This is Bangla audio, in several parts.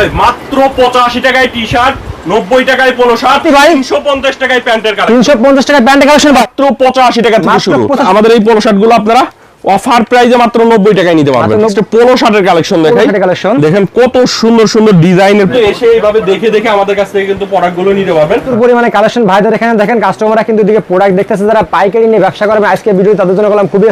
ভাই মাত্র পঁচাশি টাকায় টি শার্ট নব্বই টাকায় পোলো শার্ট ভাই? তিনশো পঞ্চাশ টাকায় প্যান্টের কালেকশন তিনশো পঞ্চাশ টাকা প্যান্ট কালেকশন মাত্র পঁচাশি টাকা থেকে শুরু আমাদের এই পোলো শার্টগুলো আপনারা অফার প্রাইজে মাত্র নব্বই টাকায় নিতে পারবেন। Next পোলো শার্টের কালেকশন দেখাই। শার্টের collection। দেখেন কত সুন্দর সুন্দর ডিজাইনের এসে এইভাবে দেখে দেখে আমাদের কাছ থেকে কিন্তু প্রোডাক্টগুলো নিতে পারবেন। প্রচুর পরিমাণে কালেকশন ভাইদের এখানে দেখেন কাস্টমাররা কিন্তু দিকে প্রোডাক্ট দেখতেছে যারা পাইকারি নিয়ে ব্যবসা করবে। আজকে ভিডিও তাদের জন্য করলাম খুবই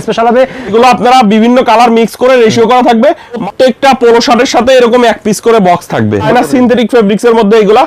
স্পেশাল হবে। এগুলো আপনারা বিভিন্ন কালার মিক্স করে রেশিও করা থাকবে। প্রত্যেকটা পোলো শার্টের সাথে এরকম এক পিস করে বক্স থাকবে। না সিনথেটিক ফেব্রিক্স এর মধ্যে এগুলা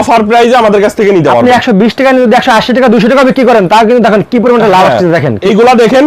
অফার প্রাইজে আমাদের কাছ থেকে নিতে আপনি পারবেন। একশো বিশ টাকা নিয়ে যদি একশো আশি টাকা দুশো টাকা বিক্রি করেন তাও কিন্তু দেখেন কি পরিমাণে লাভ আসছে দেখেন। এইগুলা দেখেন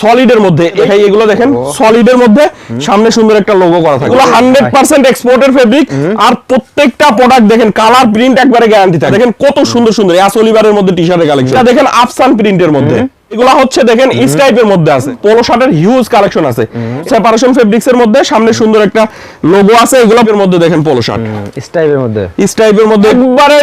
সলিডের মধ্যে। এই এগুলো দেখেন সলিড এর মধ্যে সামনে সুন্দর একটা লোগো করা থাকে। এগুলো হান্ড্রেড পার্সেন্ট এক্সপোর্টের ফেব্রিক আর প্রত্যেকটা প্রোডাক্ট দেখেন কালার প্রিন্ট একবারে গ্যারান্টি থাকে। দেখেন কত সুন্দর সুন্দর অ্যাসোলিভারের মধ্যে টি শার্টের কালেকশন দেখেন আফসান প্রিন্টের মধ্যে। এগুলা হচ্ছে দেখেন ইস টাইপের মধ্যে আছে। পোলো শার্টের হিউজ কালেকশন আছে। সেপারেশন ফেব্রিক্স এর মধ্যে সামনে সুন্দর একটা লোগো আছে এগুলোর মধ্যে দেখেন পোলো শার্ট স্টাইলের মধ্যে। ইস টাইপের মধ্যে একবারে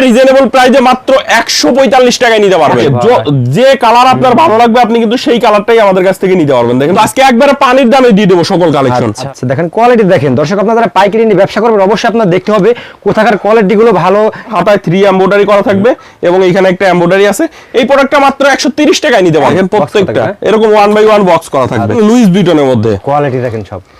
রিজনেবল প্রাইসে মাত্র 145 টাকায় নিতে পারবেন। ভাই। য- কালার আপনার ভালো লাগবে আপনি কিন্তু সেই কালারটাই আমাদের কাছ থেকে নিতে পারবেন। দেখেন আজকে একবারে পানির দামে দিয়ে দেবো সকল কালেকশন আচ্ছা দেখেন কোয়ালিটি দেখেন। দর্শক আপনারা পাইকারি নিয়ে ব্যবসা করবেন অবশ্যই আপনার দেখতে হবে কোথাকার কোয়ালিটি গুলো ভালো। হাতায় থ্রি এমব্রয়ডারি করা থাকবে এবং এখানে একটা এমব্রয়ডারি আছে। এই প্রোডাক্টটা মাত্র 130 টাকায় নিতে পারবেন। Box প্রত্যেকটা। হ্যাঁ? এরকম ওয়ান বাই ওয়ান বক্স করা থাকবে। লুইস বিটনের মধ্যে। কোয়ালিটি দেখেন সব।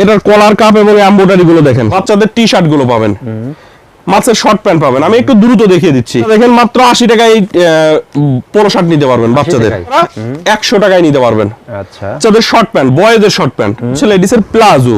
এটার কলার কাপ এবং এমব্রয়ডারি গুলো দেখেন বাচ্চাদের টি শার্টগুলো পাবেন। মাছের শর্ট প্যান্ট পাবেন। আমি একটু দ্রুত দেখিয়ে দিচ্ছি। দেখেন মাত্র আশি টাকায় পোলো শার্ট নিতে পারবেন বাচ্চাদের। একশো টাকায় নিতে পারবেন। আচ্ছা। বাচ্চাদের শর্ট প্যান্ট বয়েজের শর্ট প্যান্ট হচ্ছে লেডিস এর প্লাজো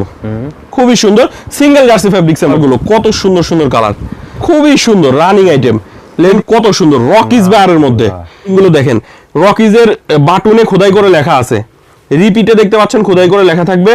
খুবই সুন্দর। সিঙ্গেল জার্সি ফেব্রিক্সগুলো কত সুন্দর সুন্দর কালার খুবই সুন্দর রানিং আইটেম লেন কত সুন্দর রকিজ বায়ারের মধ্যে। এগুলো দেখেন। রকিজের বাটুনে খোদাই করে লেখা আছে। রিপিটে দেখতে পাচ্ছেন খোদাই করে লেখা থাকবে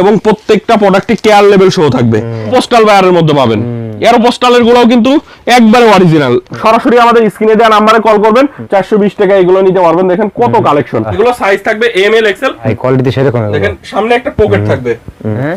এবং প্রত্যেকটা প্রোডাক্টে কেয়ার লেভেল শো থাকবে। পোস্টাল বায়ারের মধ্যে পাবেন। এরো পোস্টালের গুলোও কিন্তু একবারে অরিজিনাল সরাসরি আমাদের স্ক্রিনে দেওয়া নাম্বারে কল করবেন চারশো বিশ টাকা এগুলো নিতে পারবেন দেখেন কত কালেকশন এগুলো সাইজ থাকবে এম এল এক্সেল এই কোয়ালিটি সেরকম দেখেন সামনে একটা পকেট থাকবে।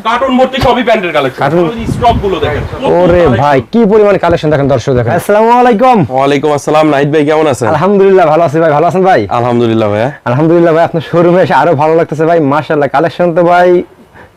কার্টুন ভর্তি সবই প্যান্টের কালেকশন স্টকগুলো দেখেন ওরে ভাই কি পরিমাণে কালেকশন দেখেন দর্শক দেখেন। আসসালামু আলাইকুম। ওয়ালাইকুম আসসালাম নাহিদ ভাই কেমন আছেন? আলহামদুলিল্লাহ ভালো আছি ভাই ভালো আছেন ভাই? আলহামদুলিল্লাহ ভাইয়া। আলহামদুলিল্লাহ ভাই আপনার শোরুমে এসে আরও ভালো লাগতেছে ভাই মাশাআল্লাহ কালেকশন তো ভাই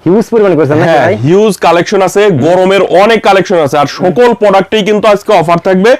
হিউজ পরিমাণে করেছেন হ্যাঁ হিউজ কালেকশন আছে গরমের অনেক কালেকশন আছে। আর সকল প্রোডাক্টেই কিন্তু আজকে অফার থাকবে।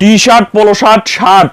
T shirt polo shirt shirt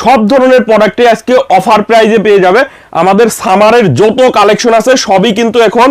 সব ধরনের প্রোডাক্টে আজকে অফার প্রাইজে পেয়ে যাবে। আমাদের সামারের যত কালেকশন আছে সবই কিন্তু এখন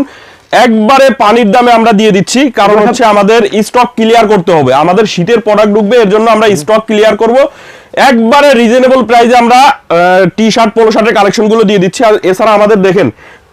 একবারে পানির দামে আমরা দিয়ে দিচ্ছি। কারণ হচ্ছে আমাদের স্টক ক্লিয়ার করতে হবে। আমাদের শীতের প্রোডাক্ট ঢুকবে এর জন্য আমরা স্টক ক্লিয়ার করব। একবারে রিজনেবল প্রাইসে আমরা টি শার্ট পোলো শার্টের কালেকশনগুলো দিয়ে দিচ্ছি। আর এছাড়া আমাদের দেখেন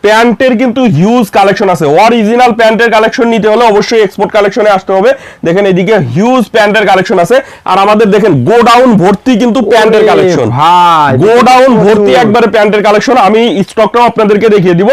প্যান্টের কিন্তু হিউজ কালেকশন আছে। অরিজিনাল প্যান্টের কালেকশন নিতে হলে অবশ্যই এক্সপোর্ট কালেকশনে আসতে হবে। দেখেন এদিকে হিউজ প্যান্টের কালেকশন আছে। আর আমাদের দেখেন গোডাউন ভর্তি কিন্তু প্যান্টের কালেকশন ভাই, গোডাউন ভর্তি একবারে প্যান্টের কালেকশন আমি স্টকটাও আপনাদেরকে দেখিয়ে দিব।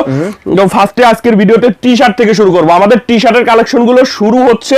ফার্স্টে আজকের ভিডিওতে টি শার্ট থেকে শুরু করব। আমাদের টি শার্টের কালেকশনগুলো শুরু হচ্ছে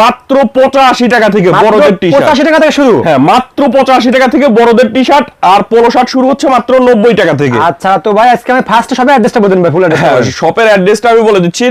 মাত্র পঁচাশি টাকা থেকে বড়দের টি শার্ট পঁচাশি টাকা থেকে শুরু? হ্যাঁ মাত্র পঁচাশি টাকা থেকে বড়দের টি শার্ট আর পোলো শার্ট শুরু হচ্ছে মাত্র নব্বই টাকা থেকে। আচ্ছা তো ভাই আজকে আমি ফার্স্ট সবাই অ্যাড্রেসটা বলুন ভাই ফুল অ্যাড্রেস শপের অ্যাড্রেসটা আমি বলে দিচ্ছি।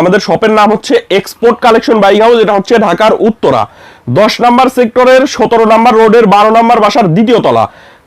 আমাদের শপের নাম হচ্ছে এক্সপোর্ট কালেকশন বাইক হাউস এটা হচ্ছে ঢাকার উত্তরা। দশ নাম্বার সেক্টরের সতেরো নাম্বার রোডের বারো নাম্বার বাসার দ্বিতীয় তলা।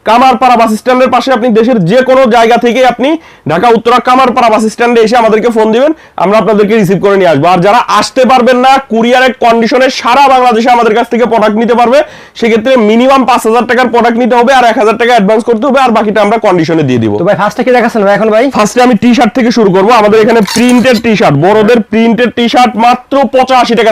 কামারপাড়া বাস স্ট্যান্ডের পাশে আপনি দেশের যে কোনো জায়গা থেকে আপনি ঢাকা উত্তরা কামারপাড়া বাস স্ট্যান্ডে এসে আমাদেরকে ফোন দিবেন। আমরা আপনাদেরকে রিসিভ করে নিয়ে আসব। আর যারা আসতে পারবেন না কুরিয়ারের কন্ডিশনে সারা বাংলাদেশে আমাদের কাছ থেকে প্রোডাক্ট নিতে পারবে। সেক্ষেত্রে মিনিমাম পাঁচ হাজার টাকার প্রোডাক্ট নিতে হবে আর এক হাজার টাকা অ্যাডভান্স করতে হবে আর বাকিটা আমরা কন্ডিশনে দিয়ে দিব। তো ভাই ফার্স্টে কি দেখাচ্ছেন ভাই এখন ভাই? ফার্স্টে আমি টি শার্ট থেকে শুরু করব। আমাদের এখানে প্রিন্টেড টি শার্ট বড়দের প্রিন্টেড টি শার্ট মাত্র পঁচাশি টাকা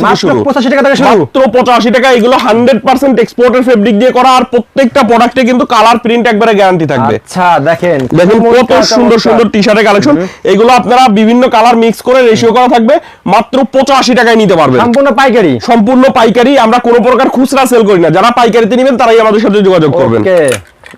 থেকে শুরু। পঁচাশি টাকা থেকে শুরু। মাত্র পঁচাশি টাকা এগুলো হান্ড্রেড পার্সেন্ট এক্সপোর্টের ফেব্রিক দিয়ে করা। আর প্রত্যেকটা প্রোডাক্টে কিন্তু কালার প্রিন্ট একবারে গ্যারান্টি থাকবে। আচ্ছা দেখেন দেখেন কত সুন্দর সুন্দর টি শার্টের কালেকশন এগুলো আপনারা বিভিন্ন কালার মিক্স করে রেশিও করা থাকবে মাত্র পঁচাশি টাকায় নিতে পারবেন। সম্পূর্ণ পাইকারি? সম্পূর্ণ পাইকারি আমরা কোনো প্রকার খুচরা সেল করি না। যারা পাইকারিতে নেবেন তারাই আমাদের সাথে যোগাযোগ করবেন। ওকে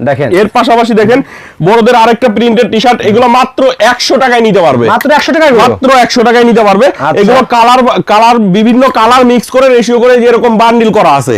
দেখেন। এর পাশাপাশি দেখেন বড়দের আরেকটা প্রিন্টেড টি শার্ট এগুলো মাত্র একশো টাকায় নিতে পারবে। মাত্র একশো টাকা মাত্র একশো টাকায় নিতে পারবে। আচ্ছা। এগুলো কালার কালার বিভিন্ন কালার মিক্স করে রেশিও করে যেরকম বান্ডিল করা আছে।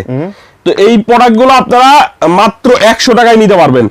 তো এই প্রোডাক্টগুলো আপনারা মাত্র একশো টাকায় নিতে পারবেন.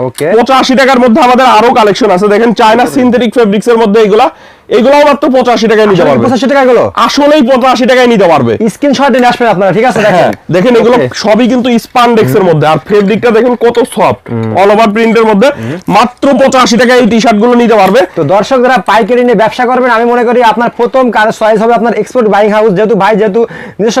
পঁচাশি টাকার মধ্যে আমাদের আরও কালেকশন আছে। দেখেন চায়না সিনথেটিক ফেব্রিক্স এর মধ্যে এগুলা এগুলো মাত্র পঁচাশি টাকায় নিতে পারবে। পঁচাশি টাকা গুলো আসলেই পঁচাশি টাকায় নিতে পারবে। স্ক্রিনশট নিয়ে আসবেন আপনারা ঠিক আছে হ্যাঁ দেখেন দেখেন এগুলো সবই কিন্তু স্পান্ডেক্স এর মধ্যে। আর ফেব্রিকটা দেখেন কত সফট অল ওভার প্রিন্টের মধ্যে। মাত্র পঁচাশি টাকায় এই টি শার্টগুলো নিতে পারবে। তো দর্শক যারা পাইকারি নিয়ে ব্যবসা করবেন। আমি মনে করি আপনার প্রথম চয়েস হবে আপনার এক্সপোর্ট বাইং হাউস যেহেতু ভাই যেহেতু নিজস্ব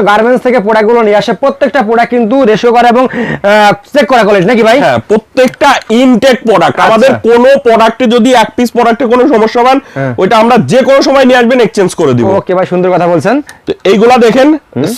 গার্মেন্টস থেকে প্রোডাক্টগুলো নিয়ে আসে প্রত্যেকটা প্রোডাক্ট কিন্তু রেশিও করে এবং চেক করা কলেজ নাকি ভাই? হ্যাঁ প্রত্যেকটা ইনটেক প্রোডাক্ট আমাদের কোন প্রোডাক্টে যদি এক পিস প্রোডাক্টে কোনো সমস্যা পান হ্যাঁ। ওইটা আমরা যে কোনো সময় নিয়ে আসবেন এক্সচেঞ্জ করে দিব। ওকে ভাই সুন্দর কথা বলছেন। তো এইগুলা দেখেন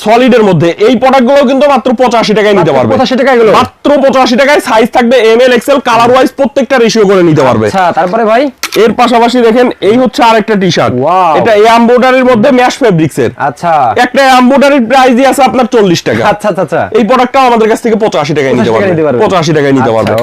সলিড এর মধ্যে। এই প্রোডাক্টগুলো কিন্তু মাত্র পঁচাশি টাকায় নিতে পারবে। 85 টাকা এগুলো? মাত্র পঁচাশি টাকায় সাইজ থাকবে M L XL colour wise প্রত্যেকটা রেশিও করে নিতে পারবে। আচ্ছা তারপরে ভাই? এর পাশাপাশি দেখেন এই হচ্ছে আরেকটা টি শার্ট এটা এই এমব্রয়ডারির মধ্যে ম্যাশ ফেব্রিক্স এর আচ্ছা। একটা এমব্রয়ডারির প্রাইসই আছে আপনার চল্লিশ টাকা। আচ্ছা আচ্ছা আচ্ছা। এই প্রোডাক্টটাও আমাদের কাছ থেকে পঁচাশি টাকায় নিতে 85 টাকায় পারবে। পঁচাশি টাকায় নিতে আচ্ছা, পারবে।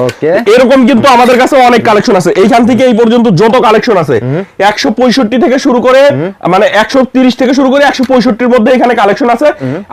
এরকম কিন্তু আমাদের কাছে অনেক কালেকশন আছে। এইখান থেকে এই পর্যন্ত যত কালেকশন আছে একশো পঁয়ষট্টি থেকে শুরু করে মানে একশো তিরিশ থেকে শুরু করে একশো পঁয়ষট্টির মধ্যে এখানে কালেকশন আছে।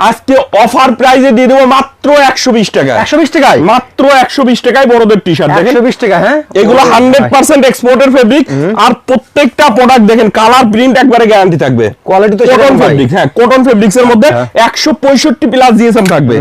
আজকে অফার প্রাইজে দিয়ে দেবো মাত্র একশো বিশ টাকা একশো বিশ টাকায়? মাত্র একশো বিশ টাকায় বড়দের টি শার্ট একশো বিশ টাকা হ্যাঁ? এগুলো হান্ড্রেড পার্সেন্ট এক্সপোর্টের ফেব্রিক আর প্রত্যেকটা প্রোডাক্ট দেখেন কালার প্রিন্ট একবারে গ্যারান্টি থাকবে। কোয়ালিটি তো কটন ফেব্রিক হ্যাঁ কটন ফেব্রিক্স এর মধ্যে একশো পঁয়ষট্টি প্লাস জিএসএম থাকবে।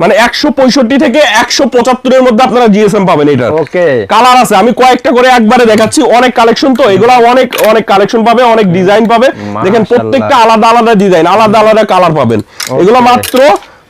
মানে একশো পঁয়ষট্টি থেকে একশো পঁচাত্তরের মধ্যে আপনারা জিএসএম পাবেন এটা ওকে। কালার আছে আমি কয়েকটা করে একবারে দেখাচ্ছি অনেক কালেকশন তো এগুলো অনেক অনেক কালেকশন পাবে অনেক ডিজাইন পাবে। দেখেন প্রত্যেকটা আলাদা আলাদা ডিজাইন আলাদা আলাদা কালার পাবেন। এগুলো মাত্র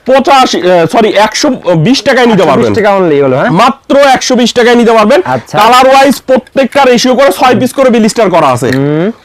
পঁচাশি সরি একশো বিশ টাকায় নিতে পারবেন। টাকা অনলি এগুলো হ্যাঁ? মাত্র একশো বিশ টাকায় নিতে পারবেন। আচ্ছা। কালার ওয়াইজ প্রত্যেকটা রেশিও করে ছয় পিস করে বিলিস্টার করা আছে।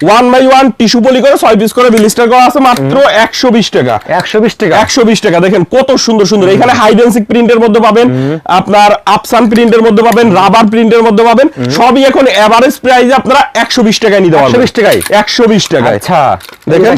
One by one tissue poly করে ছয় পিস করে বিলিস্টার করা আছে মাত্র একশো বিশ টাকা। একশো বিশ টাকা? একশো বিশ টাকা দেখেন কত সুন্দর সুন্দর। এখানে হাইডেন্সিক প্রিন্টের মধ্যে পাবেন আপনার আপসান প্রিন্টের মধ্যে পাবেন রাবার প্রিন্টের মধ্যে পাবেন। সবই এখন এভারেজ প্রাইসে আপনারা একশো বিশ টাকায় নিতে পারবেন। 120 টাকায়? একশো বিশ টাকায়। আচ্ছা। দেখেন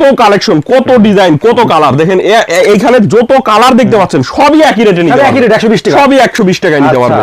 কত কালেকশন কত ডিজাইন কত কালার দেখেন এ- এ- এইখানে যত কালার দেখতে পাচ্ছেন সবই একই রেটে নিতে একই rate, 120 টাকা। সবই একশো বিশ টাকায় নিতে পারবে।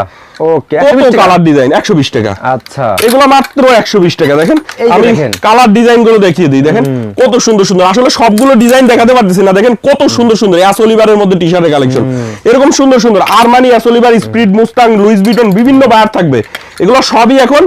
ওকে কত কালার ডিজাইন একশো বিশ টাকা। আচ্ছা। এগুলো মাত্র একশো বিশ টাকা দেখেন? আমি কালার ডিজাইনগুলো দেখিয়ে দিই দেখেন? কত সুন্দর সুন্দর। আসলে সবগুলো ডিজাইন দেখাতে পারতেছি না দেখেন? কত সুন্দর সুন্দর। অ্যাসোলিভারের মধ্যে টি শার্টের কালেকশন এরকম সুন্দর সুন্দর। আরমানি অ্যাসোলিভার স্প্রিড মুস্তাং লুইস বিটন বিভিন্ন বায়ার থাকবে। এগুলো সবই এখন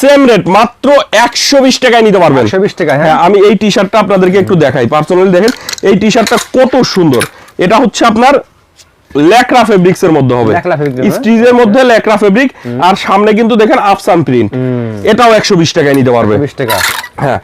সেম রেট মাত্র একশো বিশ টাকায় নিতে পারবেন। একশো বিশ টাকা হ্যাঁ। হ্যাঁ আমি এই টি শার্টটা আপনাদেরকে একটু দেখাই। পার্সোনালি দেখেন এই টি শার্টটা কত সুন্দর। এটা হচ্ছে আপনার ল্যাকরা ফেব্রিক্স এর মধ্যে হবে। fabrics, হ্যাঁ? মধ্যে? ল্যাকরা ফেব্রিক আর সামনে কিন্তু দেখেন আফসান প্রিন্ট এটাও একশো বিশ টাকায় নিতে পারবে। টাকা। হ্যাঁ।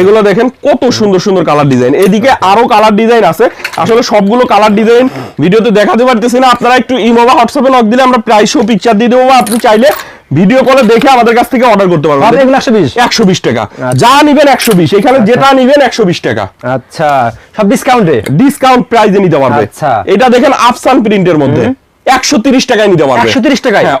এগুলো দেখেন কত সুন্দর সুন্দর কালার ডিজাইন এদিকে আরও কালার ডিজাইন আছে। আসলে সবগুলো কালার ডিজাইন ভিডিওতে দেখাতে পারতেছি না। আপনারা একটু ইমো বা হোয়াটসঅ্যাপে লক দিলে আমরা প্রাইস পিকচার দিয়ে দেবো। আপনি চাইলে ভিডিও কলে দেখে আমাদের কাছ থেকে অর্ডার করতে পারবেন। এগুলো একশো বিশ। একশো বিশ টাকা। যা নিবেন একশো বিশ। এখানে যেটা নিবেন একশো বিশ টাকা। আচ্ছা। সব ডিসকাউন্টে ডিসকাউন্ট প্রাইজে নিতে পারবে। আচ্ছা। এটা দেখেন আফসান প্রিন্টের মধ্যে। একশো তিরিশ টাকায় নিতে পারবে। 130 টাকায়? হ্যাঁ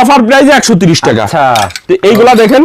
অফার প্রাইজে একশো তিরিশ টাকা। আচ্ছা। তো এইগুলা দেখেন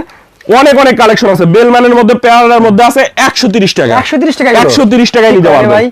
অনেক অনেক কালেকশন আছে। বেলম্যানের মধ্যে পেয়ারার মধ্যে আছে একশো তিরিশ টাকা। 130 টাকা একশো তিরিশ টাকায় নিতে ঠিক পারবে ভাই।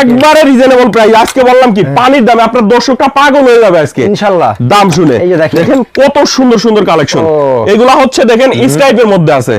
একবারে রিজনেবল প্রাইস আজকে বললাম কি পানির দামে আপনার দর্শকটা পাগল হয়ে যাবে আজকে। ইনশাল্লাহ। দাম শুনে। এই যে দেখেন। কত সুন্দর সুন্দর কালেকশন। এগুলা হচ্ছে দেখেন স্টাইপের মধ্যে আছে।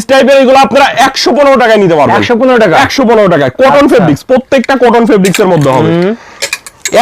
স্টাইপের এগুলো আপনারা একশো পনেরো টাকায় নিতে পারবেন। একশো পনেরো টাকা। একশো পনেরো টাকায়। কটন আচ্ছা। ফেব্রিক্স প্রত্যেকটা কটন ফেব্রিক্স এর মধ্যে হবে।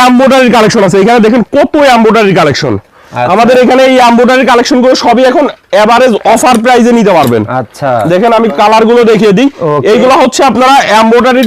এমব্রয়ডারি কালেকশন আছে। এখানে দেখেন কত এমব্রয়ডারি কালেকশন আচ্ছা। আমাদের এখানে এই এমব্রয়ডারি কালেকশনগুলো সবই এখন এভারেজ অফার প্রাইসে নিতে পারবেন। আচ্ছা। দেখেন আমি কালারগুলো দেখিয়ে দিই। এইগুলো হচ্ছে আপনারা এমব্রয়ডারি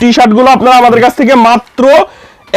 টি শার্টগুলো আপনারা আমাদের কাছ থেকে মাত্র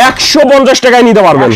একশো পঞ্চাশ টাকায় নিতে পারবেন।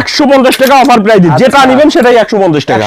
একশো পঞ্চাশ টাকা? অফার প্রাইস যেটা আচ্ছা। নিবেন সেটাই একশো পঞ্চাশ টাকা।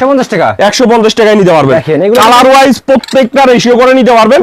একশো পঞ্চাশ টাকায় নিতে পারবেন। কালার ওয়াইজ প্রত্যেকটা রেশিও করে নিতে পারবেন।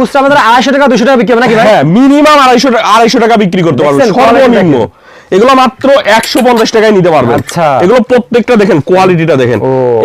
আড়াইশো টাকা দুশো টাকা বিক্রি হবে নাকি হ্যাঁ মিনিমাম আড়াইশো আড়াইশো টাকা বিক্রি করতে পারবেন। সর্বনিম্ন। এগুলো মাত্র একশো পঞ্চাশ টাকায় নিতে পারবেন। আচ্ছা। এগুলো প্রত্যেকটা দেখেন কোয়ালিটিটা দেখেন।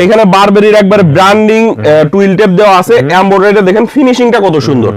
এখানে বারবেরির একবার ব্র্যান্ডিং টুইল টেপ দেওয়া আছে এম্বয়ডারিটা দেখেন ফিনিশিংটা কত সুন্দর।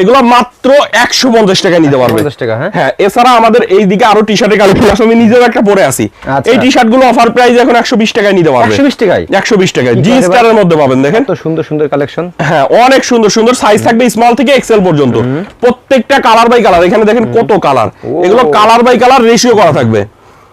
এগুলো মাত্র একশো পঞ্চাশ টাকায় নিতে পারবে। হ্যাঁ? হ্যাঁ এছাড়া আমাদের এই দিকে আরও টি শার্টের কালেকশন আছে আমি নিজেও একটা পরে আছি। আচ্ছা। এই টি শার্টগুলো অফার প্রাইস এখন একশো বিশ টাকায় নিতে পারবে। একশো বিশ টাকায়? একশো বিশ টাকায়। জি? স্টারের মধ্যে পাবেন দেখেন। তো সুন্দর সুন্দর কালেকশন। হ্যাঁ অনেক সুন্দর সুন্দর সাইজ থাকবে স্মল থেকে এক্সেল পর্যন্ত। প্রত্যেকটা কালার বাই কালার এখানে দেখেন কত কালার এগুলো কালার বাই কালার রেশিও করা থাকবে।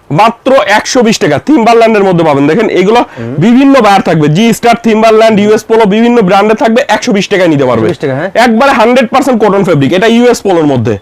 মাত্র একশো বিশ টাকা। থিম্বারল্যান্ডের মধ্যে পাবেন। দেখেন এগুলো বিভিন্ন বায়ার থাকবে। G Star Timberland US Polo বিভিন্ন ব্র্যান্ডে থাকবে একশো বিশ টাকায় নিতে পারবে। হ্যাঁ? একবারে হান্ড্রেড পার্সেন্ট কটন ফেব্রিক এটা ইউএস পোলোর মধ্যে।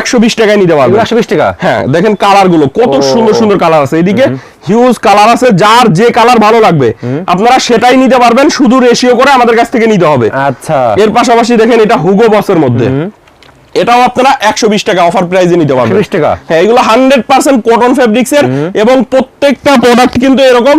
একশো বিশ টাকায় নিতে পারবে। একশো বিশ টাকা? হ্যাঁ দেখেন কালারগুলো কত সুন্দর সুন্দর কালার আছে। এদিকে হিউজ কালার আছে যার যে কালার ভালো লাগবে। আপনারা সেটাই নিতে পারবেন শুধু রেশিও করে আমাদের কাছ থেকে নিতে হবে। আচ্ছা। এর পাশাপাশি দেখেন এটা হুগো বসের মধ্যে। এটাও আপনারা একশো বিশ টাকা অফার প্রাইজে নিতে পারবেন। 120 টাকা? হ্যাঁ এগুলো হান্ড্রেড পার্সেন্ট কটন ফেব্রিক্স এর এবং প্রত্যেকটা প্রোডাক্ট কিন্তু এরকম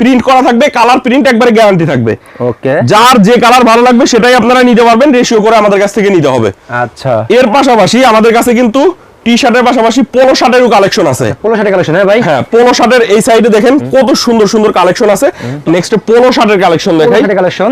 প্রিন্ট করা থাকবে কালার প্রিন্ট একবারে গ্যারান্টি থাকবে। ওকে। যার যে কালার ভালো লাগবে সেটাই আপনারা নিতে পারবেন রেশিও করে আমাদের কাছ থেকে নিতে হবে। আচ্ছা। এর পাশাপাশি আমাদের কাছে কিন্তু টি শার্টের পাশাপাশি পোলো শার্টেরও কালেকশন আছে। পোলো শার্টের কালেকশন হ্যাঁ ভাই। হ্যাঁ পোলো শার্টের এই সাইডে দেখেন কত সুন্দর সুন্দর কালেকশন আছে। নেক্সট পোলো শার্টের কালেকশন দেখাই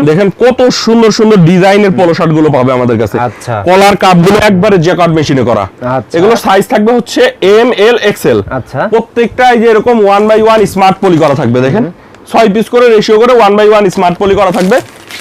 দেখেন। কত সুন্দর সুন্দর ডিজাইনের পোলো শার্টগুলো পাবে আমাদের কাছে। আচ্ছা। কলার কাপগুলো একবারে জ্যাকার্ড মেশিনে করা। আচ্ছা। এগুলো সাইজ থাকবে হচ্ছে এম এল এক্সেল আচ্ছা। প্রত্যেকটা এই যে এরকম one by one smart poly করা থাকবে দেখেন। ছয় পিস করে রেশিও করে one by one smart poly করা থাকবে।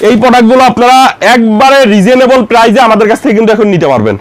এই প্রোডাক্টগুলো আপনারা একবারে রিজনেবল প্রাইসে আমাদের কাছ থেকে কিন্তু এখন নিতে পারবেন।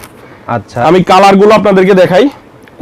আচ্ছা। আমি কালারগুলো আপনাদেরকে দেখাই।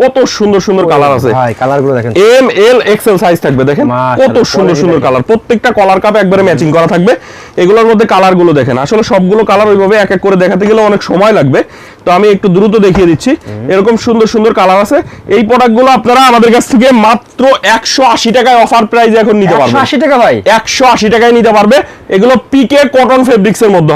কত সুন্দর সুন্দর কালার আছে। ভাই কালারগুলো দেখেন এম এল এক্সেল সাইজ থাকবে দেখেন? কত সুন্দর সুন্দর কালার প্রত্যেকটা কলার কাপে একবারে ম্যাচিং করা থাকবে। এগুলোর মধ্যে কালারগুলো দেখেন। আসলে সবগুলো কালার ওইভাবে এক এক করে দেখাতে গেলে অনেক সময় লাগবে। তো আমি একটু দ্রুত দেখিয়ে দিচ্ছি। এরকম সুন্দর সুন্দর কালার আছে। এই প্রোডাক্টগুলো আপনারা আমাদের কাছ থেকে মাত্র একশো আশি টাকায় অফার প্রাইজে এখন নিতে পারবেন। 180 টাকা ভাই। একশো আশি টাকায় নিতে পারবে। এগুলো পিকে কটন ফেব্রিক্স এর মধ্যে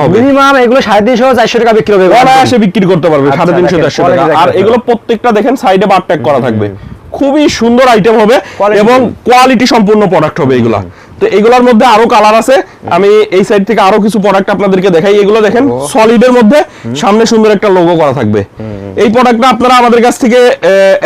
হবে। মিনিমাম এগুলো সাড়ে তিনশো চারশো টাকা বিক্রি হবে। অনায়াসে বিক্রি করতে পারবে আচ্ছা, সাড়ে তিনশো চারশো টাকা। আর এগুলো প্রত্যেকটা দেখেন সাইডে বার ট্যাগ করা থাকবে। খুবই সুন্দর আইটেম হবে এবং কোয়ালিটি সম্পূর্ণ প্রোডাক্ট হবে এগুলা। তো এগুলোর মধ্যে আরও কালার আছে। আমি এই সাইড থেকে আরও কিছু প্রোডাক্ট আপনাদেরকে দেখাই। এগুলো দেখেন সলিডের মধ্যে সামনে সুন্দর একটা লোগো করা থাকবে। এই প্রোডাক্টটা আপনারা আমাদের কাছ থেকে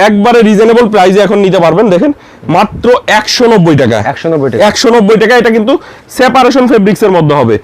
একবারে রিজনেবল প্রাইসে এখন নিতে পারবেন। দেখেন মাত্র একশো নব্বই টাকা। একশো নব্বই টাকা। একশো নব্বই টাকা এটা কিন্তু সেপারেশন ফেব্রিক্স এর মধ্যে হবে।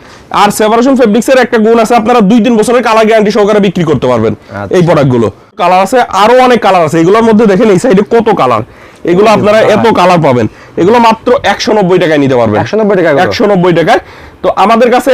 আর সেপারেশন ফেব্রিক্স এর একটা গুণ আছে আপনারা দুই তিন বছরের কালার গ্যারান্টি সহকারে বিক্রি করতে পারবেন আচ্ছা। এই প্রোডাক্টগুলো। কালার আছে আরও অনেক কালার আছে। এগুলোর মধ্যে দেখেন এই সাইডে কত কালার এগুলো আপনারা এত কালার পাবেন। এগুলো মাত্র একশো নব্বই টাকায় নিতে পারবেন। একশো নব্বই টাকায় টাকা একশো নব্বই টাকায়। তো আমাদের কাছে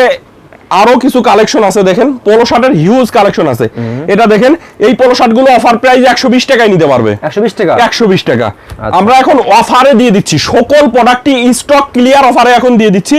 আরও কিছু কালেকশন আছে দেখেন। পোলো শার্টের হিউজ কালেকশন আছে। এটা দেখেন এই পোলো শার্টগুলো অফার প্রাইস একশো বিশ টাকায় নিতে পারবে। একশো বিশ টাকা? একশো বিশ টাকা। আচ্ছা। আমরা এখন অফারে দিয়ে দিচ্ছি। সকল প্রোডাক্টই স্টক ক্লিয়ার অফারে এখন দিয়ে দিচ্ছি।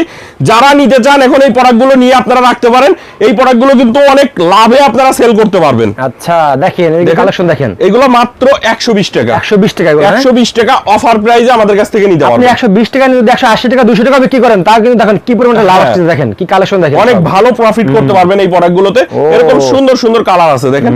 যারা নিতে চান এখন এই প্রোডাক্টগুলো নিয়ে আপনারা রাখতে পারেন। এই প্রোডাক্টগুলো কিন্তু অনেক লাভে আপনারা সেল করতে পারবেন। আচ্ছা দেখেন এই কালেকশন দেখেন। এগুলো মাত্র একশো বিশ টাকা। একশো বিশ টাকা হ্যাঁ? একশো বিশ টাকা অফার প্রাইসে আমাদের কাছ থেকে নিতে পারবেন। একশো বিশ টাকা নিয়ে একশো আশি টাকা দুশো টাকা বিক্রি করেন তাও কিন্তু দেখেন কি পরিমাণে লাভ হ্যাঁ। দেখেন কি কালেকশন দেখেন অনেক সব। ভালো প্রফিট করতে পারবেন এই প্রোডাক্টগুলোতে এরকম সুন্দর সুন্দর কালার আছে দেখেন।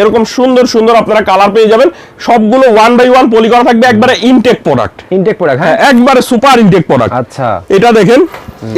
এরকম সুন্দর সুন্দর আপনারা কালার পেয়ে যাবেন। সবগুলো ওয়ান বাই ওয়ান পলি করা থাকবে একবারে ইনটেক প্রোডাক্ট ইনটেক প্রোডাক্ট হ্যাঁ? হ্যাঁ একবারে সুপার ইনটেক প্রোডাক্ট আচ্ছা। এটা দেখেন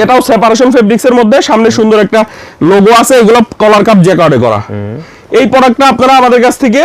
এটাও সেপারেশন ফেব্রিক্স এর মধ্যে সামনে সুন্দর একটা লোগো আছে এগুলো কলার কাপ জ্যাকার্ডে করা। এই প্রোডাক্টটা আপনারা আমাদের কাছ থেকে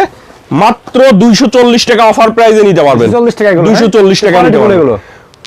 মাত্র দুইশো চল্লিশ টাকা অফার প্রাইজে নিতে পারবেন। 240 টাকা দুইশো হ্যাঁ? চল্লিশ টাকা নিতে পারবেন?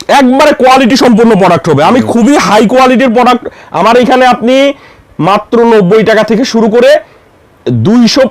একবারে কোয়ালিটি সম্পূর্ণ প্রোডাক্ট হবে। আমি খুবই হাই কোয়ালিটির প্রোডাক্ট আমার এখানে আপনি মাত্র নব্বই টাকা থেকে শুরু করে দুইশো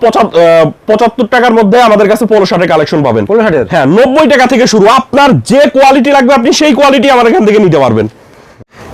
পঁচাত্তর টাকার মধ্যে আমাদের কাছে পনেরো ষাটের কালেকশন পাবেন? হ্যাঁ নব্বই টাকা থেকে শুরু। আপনার যে কোয়ালিটি লাগবে আপনি সেই কোয়ালিটি আমার এখান থেকে নিতে পারবেন।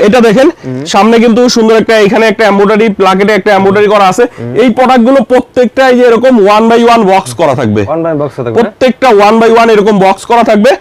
এটা দেখেন সামনে কিন্তু সুন্দর একটা এখানে একটা এমব্রয়ডারি প্লাকেটে একটা এমব্রয়ডারি করা আছে। এই প্রোডাক্টগুলো প্রত্যেকটা এই যে এরকম ওয়ান বাই ওয়ান বক্স করা থাকবে? প্রত্যেকটা ওয়ান বাই ওয়ান এরকম বক্স করা থাকবে।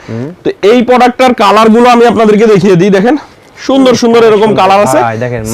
তো এই প্রোডাক্টটার কালারগুলো আমি আপনাদেরকে দেখিয়ে দিই দেখেন। সুন্দর সুন্দর এরকম কালার আছে।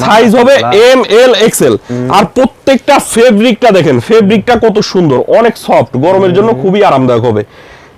সাইজ হবে এম এল এক্সেল আর প্রত্যেকটা ফেব্রিকটা দেখেন ফেব্রিকটা কত সুন্দর অনেক সফট গরমের জন্য খুবই আরামদায়ক হবে।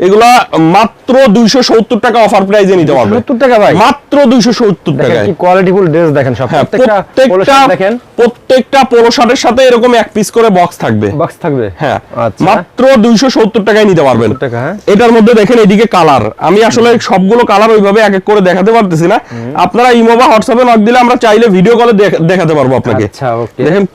এগুলা মাত্র দুইশো সত্তর টাকা অফার প্রাইজে নিতে পারবে। 270 টাকা ভাই? মাত্র দুইশো সত্তর দেখেন টাকায়। কি কোয়ালিটিফুল ড্রেস দেখেন সব। হ্যাঁ প্রত্যেকটা দেখেন। প্রত্যেকটা পোলো শার্টের সাথে এরকম এক পিস করে বক্স থাকবে। বক্স থাকবে? হ্যাঁ আচ্ছা। মাত্র দুইশো সত্তর টাকায় নিতে পারবেন। 70 টাকা, হ্যাঁ। এটার মধ্যে দেখেন এদিকে কালার আমি আসলে সবগুলো কালার ওইভাবে এক এক করে দেখাতে পারতেছি না। আপনারা ইমো বা হোয়াটসঅ্যাপে নক দিলে আমরা চাইলে ভিডিও কলে দেখাতে পারব আপনাকে। আচ্ছা ওকে দেখেন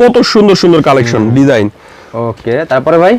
কত সুন্দর সুন্দর কালেকশন ডিজাইন ওকে তারপরে ভাই?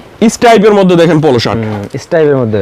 মধ্যে দেখেন পোলো শার্ট মধ্যে।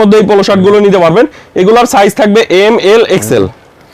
মধ্যে এই পোলো শার্টগুলো নিতে পারবেন। এগুলার সাইজ থাকবে M L XL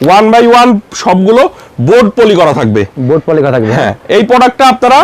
one by one সবগুলো বোর্ড পলি করা থাকবে। বোর্ড পলিকা থাকবে। হ্যাঁ এই প্রোডাক্টটা আপনারা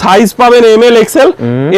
সাইজ পাবেন এম এল এক্সেল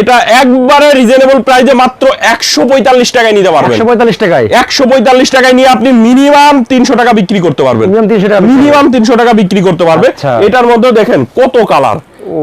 এটা একবারে রিজনেবল প্রাইসে মাত্র একশো পঁয়তাল্লিশ টাকায় নিতে পারবেন। একশো পঁয়তাল্লিশ টাকায়? একশো পঁয়তাল্লিশ টাকায় নিয়ে আপনি মিনিমাম তিনশো টাকা বিক্রি করতে পারবেন। মিনিমাম তিনশো টাকা মিনিমাম তিনশো টাকা বিক্রি করতে পারবে। আচ্ছা। এটার মধ্যে দেখেন কত কালার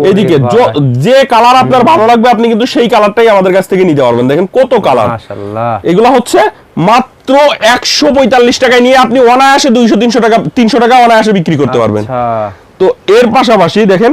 এদিকে যে কালার আপনার ভালো লাগবে আপনি কিন্তু সেই কালারটাই আমাদের কাছ থেকে নিতে পারবেন। দেখেন কত কালার এগুলো হচ্ছে মাত্র একশো পঁয়তাল্লিশ টাকায় নিয়ে আপনি অনায়াসে দুইশো তিনশো টাকা তিনশো টাকা অনায়াসে বিক্রি করতে পারবেন। আচ্ছা। তো এর পাশাপাশি দেখেন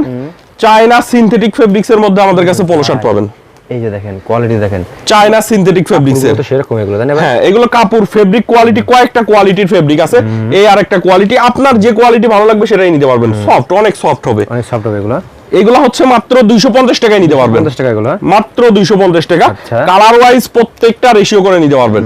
চায়না সিনথেটিক ফেব্রিক্স এর মধ্যে আমাদের কাছে পোলো শার্ট পাবেন। এই যে দেখেন কোয়ালিটি দেখেন। চায়না সিনথেটিক ফেব্রিক্স এর। তো সেরকম এগুলো তাই না হ্যাঁ এগুলো কাপড় ফেব্রিক কোয়ালিটি কয়েকটা কোয়ালিটির ফেব্রিক আছে। এই আর একটা কোয়ালিটি আপনার যে কোয়ালিটি ভালো লাগবে সেটাই নিতে পারবেন। সফট অনেক সফট হবে। অনেক সফট হবে এগুলো। এগুলো হচ্ছে মাত্র দুইশো পঞ্চাশ টাকায় নিতে পারবেন। পঞ্চাশ টাকা এগুলো হ্যাঁ? মাত্র দুইশো পঞ্চাশ টাকা। আচ্ছা। কালার ওয়াইজ প্রত্যেকটা রেশিও করে নিতে পারবেন।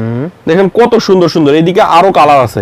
দেখেন কত সুন্দর সুন্দর। এইদিকে আরও কালার আছে।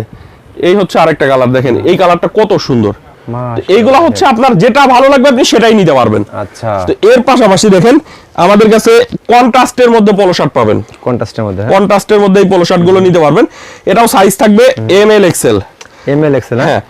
এই হচ্ছে আরেকটা কালার দেখেন। এই কালারটা কত সুন্দর। এইগুলো হচ্ছে আপনার যেটা ভালো লাগবে আপনি সেটাই নিতে পারবেন। আচ্ছা। তো এর পাশাপাশি দেখেন আমাদের কাছে কন্ট্রাস্টের মধ্যে পোলো শার্ট পাবেন। কন্ট্রাস্টের মধ্যে কন্ট্রাস্টের মধ্যে এই পোলো শার্টগুলো নিতে পারবেন। এটাও সাইজ থাকবে M L XL M L XL হ্যাঁ।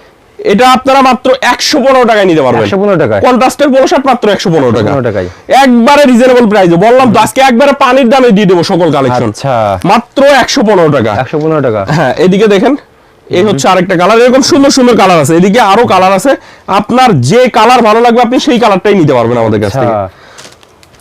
এটা আপনারা মাত্র একশো পনেরো টাকায় নিতে পারবেন। একশো পনেরো টাকায়। কন্ট্রাস্টের পোলো শার্ট মাত্র একশো পনেরো টাকা। টাকায়। একবারে রিজনেবল প্রাইস বললাম তো আজকে একবারে পানির দামে দিয়ে দেবো সকল কালেকশন আচ্ছা। মাত্র একশো পনেরো টাকা। একশো পনেরো টাকা। হ্যাঁ এদিকে দেখেন এই হচ্ছে আরেকটা কালার এরকম সুন্দর সুন্দর কালার আছে। এদিকে আরও কালার আছে। আপনার যে কালার ভালো লাগবে আপনি সেই কালারটাই নিতে পারবেন আমাদের কাছ আচ্ছা। থেকে।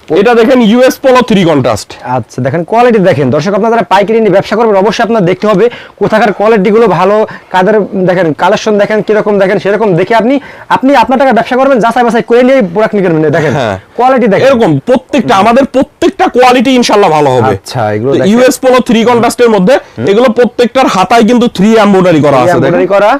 এটা দেখেন ইউএস পোলো থ্রি কন্ট্রাস্ট আচ্ছা দেখেন কোয়ালিটি দেখেন। দর্শক আপনারা যারা পাইকারি নিয়ে ব্যবসা করবেন অবশ্যই আপনার দেখতে হবে কোথাকার কোয়ালিটি গুলো ভালো কাদের দেখেন কালেকশন দেখেন কীরকম দেখেন সেরকম দেখে আপনি আপনি আপনার টাকা ব্যবসা করবেন যাচাই বাছাই করে নিয়ে প্রোডাক্ট নিয়ে দেখেন। হ্যাঁ। কোয়ালিটি দেখেন। এরকম প্রত্যেকটা আমাদের প্রত্যেকটা কোয়ালিটি ইনশাল্লাহ ভালো হবে। আচ্ছা, এগুলো ইউএস পোলো থ্রি কন্ট্রাস্টের মধ্যে এগুলো প্রত্যেকটার হাতায় কিন্তু থ্রি এমব্রয়ডারি করা আছে করা।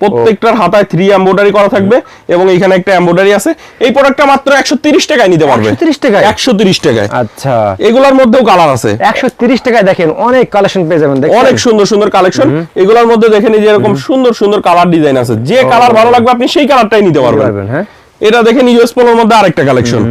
প্রত্যেকটার হাতায় থ্রি এমব্রয়ডারি করা থাকবে এবং এখানে একটা এমব্রয়ডারি আছে। এই প্রোডাক্টটা মাত্র একশো তিরিশ টাকায় নিতে পারবে। 130 টাকায়? একশো তিরিশ টাকায়। আচ্ছা। এগুলোর মধ্যেও কালার আছে। একশো তিরিশ টাকায় দেখেন অনেক কালেকশন পেয়ে যাবেন দেখেন অনেক সুন্দর সুন্দর কালেকশন এগুলোর মধ্যে দেখেন এই যে এরকম সুন্দর সুন্দর কালার ডিজাইন আছে। যে কালার ভালো লাগবে আপনি সেই কালারটাই নিতে পারবেন। পারবেন হ্যাঁ? এটা দেখেন ইউএস পোলোর মধ্যে আরেকটা কালেকশন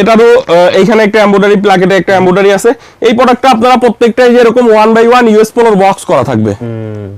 এটারও এইখানে একটা এমব্রয়ডারি প্লাকেটে একটা এমব্রয়ডারি আছে। এই প্রোডাক্টটা আপনারা প্রত্যেকটাই যে এরকম ওয়ান বাই ওয়ান ইউএস পোলোর বক্স করা থাকবে।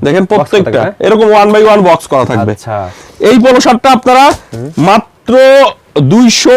দেখেন প্রত্যেকটা এরকম ওয়ান বাই ওয়ান বক্স করা থাকবে। আচ্ছা। এই পোলো শার্টটা আপনারা মাত্র দুইশো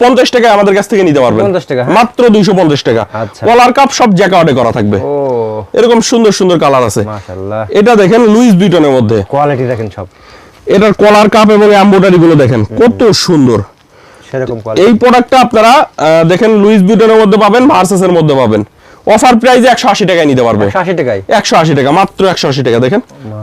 পঞ্চাশ টাকায় আমাদের কাছ থেকে নিতে পারবেন। 50 টাকা, হ্যাঁ? মাত্র দুইশো পঞ্চাশ টাকা। আচ্ছা। কলার কাপ সব জ্যাকার্ডে করা থাকবে। ও। এরকম সুন্দর সুন্দর কালার আছে। মাশাআল্লাহ। এটা দেখেন লুইস বিটনের মধ্যে। কোয়ালিটি দেখেন সব। এটার কলার কাপ এবং এমব্রয়ডারি গুলো দেখেন কত সুন্দর। সেরকম এই প্রোডাক্টটা আপনারা দেখেন লুইস বিটনের মধ্যে পাবেন ভার্সাস এর মধ্যে পাবেন। অফার প্রাইসে একশো আশি টাকায় নিতে পারবে। আশি টাকায়? একশো আশি টাকা মাত্র একশো আশি টাকা দেখেন।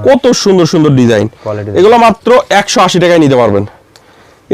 কত সুন্দর সুন্দর ডিজাইন এগুলো মাত্র একশো আশি টাকায় নিতে পারবেন।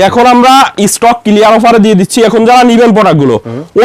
এখন আমরা স্টক ক্লিয়ার অফারে দিয়ে দিচ্ছি। এখন যারা নিবেন প্রোডাক্টগুলো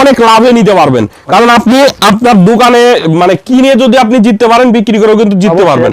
অনেক লাভে নিতে পারবেন। কারণ আপনি আপনার দোকানে মানে কিনে যদি আপনি জিততে পারেন বিক্রি করেও কিন্তু জিততে পারবেন।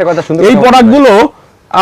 এই কথা প্রোডাক্টগুলো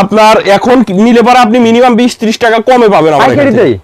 আপনার এখন নিলে পরে আপনি মিনিমাম বিশ ত্রিশ টাকা কমে পাবেন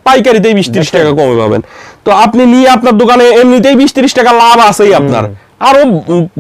পাইকারিতেই? বিশ ত্রিশ টাকা কমে পাবেন। তো আপনি নিয়ে আপনার দোকানে এমনিতেই বিশ ত্রিশ টাকা লাভ আছেই আপনার। আরও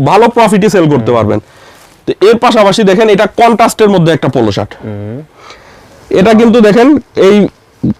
ভালো প্রফিটে সেল করতে পারবেন। তো এর পাশাপাশি দেখেন এটা কন্ট্রাস্টের মধ্যে একটা পোলো শার্ট এটা কিন্তু দেখেন এই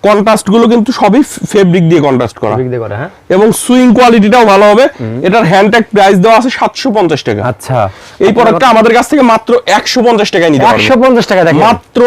কন্ট্রাস্টগুলো কিন্তু সবই ফেব্রিক দিয়ে কন্ট্রাস্ট করা। হ্যাঁ। এবং সুইং কোয়ালিটিটাও ভালো হবে। এটার প্রাইস দেওয়া আছে সাতশো পঞ্চাশ টাকা। আচ্ছা। এই প্রোডাক্টটা আমাদের কাছ থেকে মাত্র একশো পঞ্চাশ টাকায় নিতে পারবেন টাকা দেখেন। মাত্র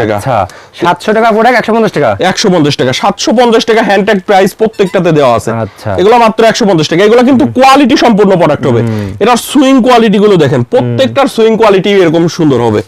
টাকা। আচ্ছা সাতশো টাকা প্রোডাক্ট একশো পঞ্চাশ টাকা? একশো পঞ্চাশ টাকা। সাতশো পঞ্চাশ টাকা হ্যান্ডট্যাগ প্রাইস প্রত্যেকটাতে দেওয়া আছে। আচ্ছা। এগুলো মাত্র একশো পঞ্চাশ টাকা। এগুলো কিন্তু কোয়ালিটি সম্পূর্ণ প্রোডাক্ট হবে। এটার সুইং কোয়ালিটি গুলো দেখেন প্রত্যেকটার সুইং কোয়ালিটি এরকম সুন্দর হবে।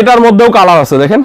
এটার মধ্যেও কালার আছে দেখেন।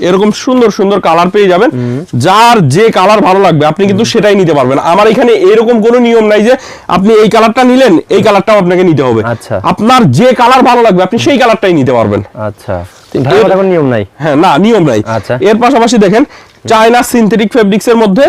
এরকম সুন্দর সুন্দর কালার পেয়ে যাবেন। যার যে কালার ভালো লাগবে আপনি কিন্তু সেটাই নিতে পারবেন। আমার এখানে এরকম কোনো নিয়ম নাই যে আপনি এই কালারটা নিলেন এই কালারটাও আপনাকে নিতে হবে। আচ্ছা। আপনার যে কালার ভালো লাগবে আপনি সেই কালারটাই নিতে পারবেন। আচ্ছা। নিয়ম নাই? হ্যাঁ না নিয়ম নাই। আচ্ছা। এর পাশাপাশি দেখেন চায়না সিনথেটিক ফেব্রিক্স এর মধ্যে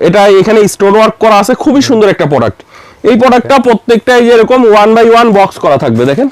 এটা এখানে স্টোন ওয়ার্ক করা আছে খুবই সুন্দর একটা প্রোডাক্ট এই প্রোডাক্টটা প্রত্যেকটাই যে এরকম ওয়ান বাই ওয়ান বক্স করা থাকবে দেখেন?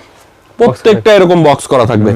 প্রত্যেকটা এরকম বক্স করা থাকবে।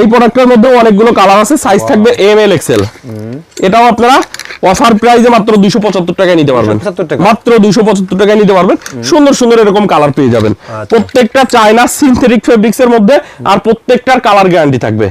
এই প্রোডাক্টের মধ্যে অনেকগুলো কালার আছে সাইজ থাকবে এম এল এক্সেল এটাও আপনারা অফার প্রাইসে মাত্র দুইশো পঁচাত্তর টাকায় নিতে পারবেন। মাত্র দুইশো পঁচাত্তর টাকায় নিতে পারবেন। সুন্দর সুন্দর এরকম কালার পেয়ে যাবেন। আচ্ছা। প্রত্যেকটা চায়না সিনথেটিক ফেব্রিক্স এর মধ্যে আর প্রত্যেকটার কালার গ্যারান্টি থাকবে।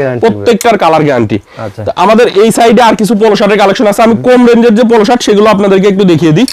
গ্যারান্টি প্রত্যেকটার কালার গ্যারান্টি আচ্ছা। আমাদের এই সাইডে আর কিছু পোলো শার্টের কালেকশন আছে। আমি কম রেঞ্জের যে পোলো শার্ট সেগুলো আপনাদেরকে একটু দেখিয়ে দিই।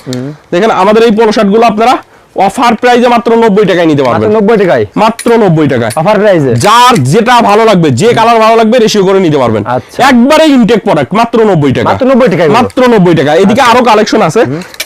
দেখেন আমাদের এই পোলো শার্টগুলো আপনারা অফার প্রাইসে মাত্র নব্বই টাকায় নিতে মাত্র পারবেন নব্বই টাকায়? মাত্র নব্বই টাকায়। অফার প্রাইসে যার যেটা ভালো লাগবে যে কালার ভালো লাগবে রেশিও করে নিতে পারবেন। আচ্ছা। একবারে ইনটেক প্রোডাক্ট মাত্র নব্বই টাকা মাত্র 90 টাকায় মাত্র নব্বই টাকা। এদিকে আরও কালেকশন আছে।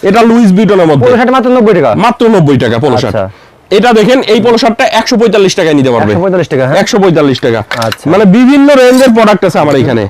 এটা লুইস বিটনের মধ্যে। পোলো শার্ট মাত্র নব্বই টাকা? মাত্র নব্বই টাকা পোলো শার্ট আচ্ছা। এটা দেখেন এই পোলো শার্টটা একশো পঁয়তাল্লিশ টাকায় নিতে পারবে। একশো পঁয়তাল্লিশ টাকা হ্যাঁ। একশো পঁয়তাল্লিশ টাকা। আচ্ছা। মানে বিভিন্ন রেঞ্জের প্রোডাক্ট আছে আমার এখানে।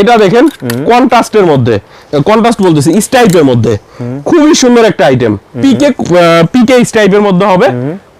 এটা দেখেন কন্ট্রাস্টের মধ্যে কন্ট্রাস্ট বলতেছি স্টাইপের মধ্যে। খুবই সুন্দর একটা আইটেম পিকে পিকে স্টাইপের মধ্যে হবে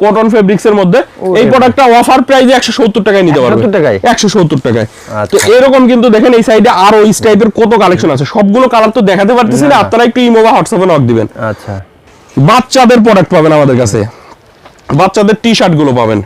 কটন ফেব্রিক্স এর মধ্যে। এই প্রোডাক্টটা অফার প্রাইসে একশো সত্তর টাকায় নিতে পারবে। 170 টাকায়? একশো সত্তর টাকায়। তো আচ্ছা। এরকম কিন্তু দেখেন এই সাইডে আরও স্টাইপের কত কালেকশন আছে। সবগুলো কালার তো দেখাতে পারতেছি না আপনারা একটু ইমো বা হোয়াটসঅ্যাপে নক দিবেন। আচ্ছা। বাচ্চাদের প্রোডাক্ট পাবেন আমাদের কাছে। বাচ্চাদের টি শার্টগুলো পাবেন।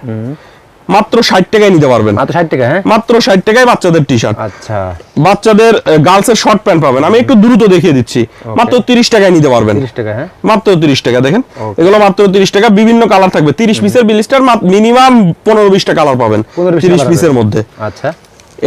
মাত্র ষাট টাকায় নিতে পারবেন। মাত্র ষাট টাকা হ্যাঁ? মাত্র ষাট টাকায় বাচ্চাদের টি শার্ট আচ্ছা। বাচ্চাদের গার্লসের শর্ট প্যান্ট পাবেন। আমি একটু দ্রুত দেখিয়ে দিচ্ছি। মাত্র তিরিশ টাকায় নিতে পারবেন। টাকা হ্যাঁ? মাত্র তিরিশ টাকা দেখেন। এগুলো মাত্র তিরিশ টাকা। বিভিন্ন কালার থাকবে। তিরিশ পিসের বিলিস্টার মিনিমাম পনেরো বিশটা কালার পাবেন। তিরিশ পিসের মধ্যে। আচ্ছা।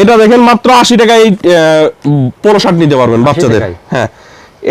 এটা দেখেন মাত্র আশি টাকায় পনেরো শার্ট নিতে পারবেন বাচ্চাদের। হ্যাঁ।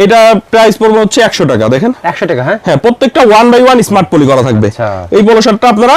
এটা প্রাইস পড়বে হচ্ছে একশো টাকা দেখেন। একশো টাকা হ্যাঁ? হ্যাঁ প্রত্যেকটা one by one smart poly করা থাকবে। আচ্ছা। এই পোলো শার্টটা আপনারা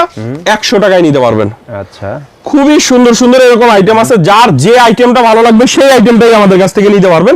একশো টাকায় নিতে পারবেন। আচ্ছা। খুবই সুন্দর সুন্দর এরকম আইটেম আছে যার যে আইটেমটা ভালো লাগবে সেই আইটেমটাই আমাদের কাছ থেকে নিতে পারবেন।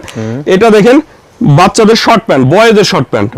এটা দেখেন বাচ্চাদের শর্ট প্যান্ট বয়েজের শর্ট প্যান্ট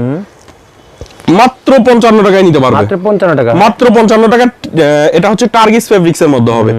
মাত্র পঞ্চান্ন টাকায় নিতে পারবে। মাত্র পঞ্চান্ন টাকা। মাত্র পঞ্চান্ন টাকা এটা হচ্ছে টার্গিস ফেব্রিক্স এর মধ্যে হবে।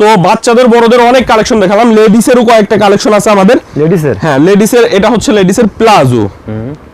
তো বাচ্চাদের বড়দের অনেক কালেকশন দেখালাম। লেডিসেরও কয়েকটা কালেকশন আছে আমাদের। লেডিসের হ্যাঁ লেডিসের এটা হচ্ছে লেডিসের প্লাজো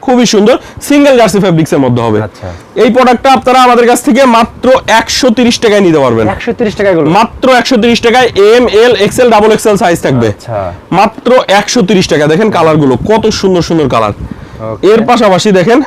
খুবই সুন্দর। সিঙ্গেল জার্সি ফেব্রিক্স এর মধ্যে হবে। আচ্ছা। এই প্রোডাক্টটা আপনারা আমাদের কাছ থেকে মাত্র একশো তিরিশ টাকায় নিতে পারবেন। একশো তিরিশ টাকা এগুলো? মাত্র একশো তিরিশ টাকায় M L XL double XL size থাকবে। আচ্ছা। মাত্র একশো তিরিশ টাকা দেখেন কালারগুলো কত সুন্দর সুন্দর কালারের পাশাপাশি দেখেন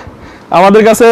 আমাদের কাছে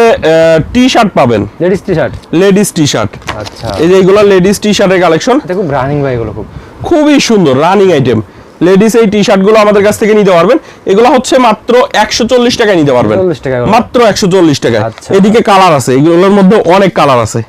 টি শার্ট পাবেন। Ladies T shirt ladies T shirt আচ্ছা। এই যে এগুলো লেডিস টি শার্টের কালেকশন এটা খুব রানিং ভাই এগুলো খুব। খুবই সুন্দর রানিং আইটেম লেডিস এই টি শার্টগুলো আমাদের কাছ থেকে নিতে পারবেন। এগুলো হচ্ছে মাত্র একশো চল্লিশ টাকায় নিতে পারবেন। 140 টাকা মাত্র একশো চল্লিশ টাকা আচ্ছা। এদিকে কালার আছে এগুলোর মধ্যে অনেক কালার আছে।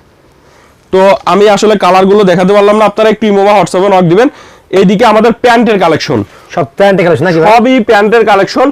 তো আমি আসলে কালারগুলো দেখাতে পারলাম না আপনারা একটু ইমোবা হোয়াটসঅ্যাপে নক দিবেন। এইদিকে আমাদের প্যান্টের কালেকশন। সব প্যান্টে কালেকশন নাকি সবই প্যান্টের কালেকশন।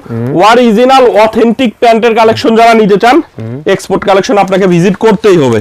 অরিজিনাল অথেন্টিক প্যান্টের কালেকশন যারা নিতে চান এক্সপোর্ট কালেকশন আপনাকে ভিজিট করতেই হবে।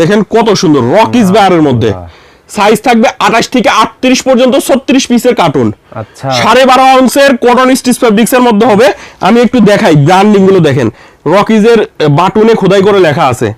দেখেন কত সুন্দর রকিস বায়ারের মধ্যে। সাইজ থাকবে আঠাশ থেকে আটত্রিশ পর্যন্ত ছত্রিশ পিসের কার্টুন আচ্ছা। সাড়ে বারো আউন্সের কটন স্টিচ ফেব্রিক্স এর মধ্যে হবে। আমি একটু দেখাই ব্র্যান্ডিংগুলো দেখেন। রকিজের বাটুনে খোদাই করে লেখা আছে।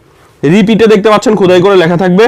রিপিটে দেখতে পাচ্ছেন খোদাই করে লেখা থাকবে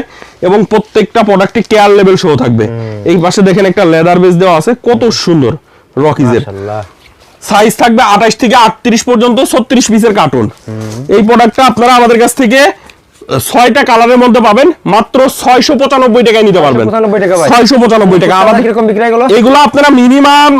এবং প্রত্যেকটা প্রোডাক্টে কেয়ার লেভেল শো থাকবে। এই পাশে দেখেন একটা লেদার বেস দেওয়া আছে কত সুন্দর রকিজের সাইজ থাকবে আঠাশ থেকে আটত্রিশ পর্যন্ত ছত্রিশ পিসের কার্টুন এই প্রোডাক্টটা আপনারা আমাদের কাছ থেকে ছয়টা কালারের মধ্যে পাবেন মাত্র ছয়শো পঁচানব্বই টাকায় নিতে পারবেন। 695 টাকা ভাই। ছয়শো পঁচানব্বই টাকা। আমাদের কীরকম বিক্রি হয় এগুলো? এগুলো আপনারা মিনিমাম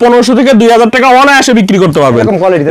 পনেরোশো থেকে দুই হাজার টাকা অনায়াসে বিক্রি করতে পারবেন?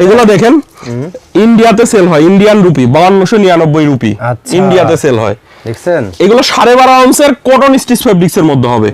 এগুলো দেখেন ইন্ডিয়াতে সেল হয় ইন্ডিয়ান রুপি বাউন্নশো নিরানব্বই রুপি। ইন্ডিয়াতে সেল হয়। দেখছেন? এগুলো সাড়ে বারো আউন্সের কটন স্টিচ ফেব্রিক্স এর মধ্যে হবে।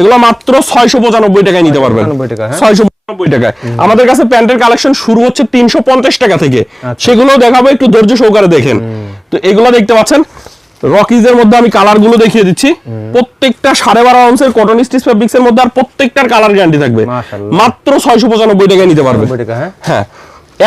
এগুলো মাত্র ছয়শো পঁচানব্বই টাকায় নিতে পারবেন। 695 টাকা, হ্যাঁ? ছয়শো পঁচানব্বই টাকায়। আমাদের কাছে প্যান্টের কালেকশন শুরু হচ্ছে তিনশো পঞ্চাশ টাকা থেকে। আচ্ছা। সেগুলো দেখাবো একটু ধৈর্য সহকারে দেখেন। তো এগুলো দেখতে পাচ্ছেন? রকিজের মধ্যে আমি কালারগুলো দেখিয়ে দিচ্ছি। প্রত্যেকটা সাড়ে বারো আউন্সের কটন স্টিচ ফেব্রিক্স এর মধ্যে আর প্রত্যেকটার কালার গ্যারান্টি থাকবে। মাত্র ছয়শো পঁচানব্বই টাকায় নিতে পারবেন 90 টাকা হ্যাঁ। হ্যাঁ।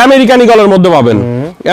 আমেরিকান ইগলের মধ্যে পাবেন।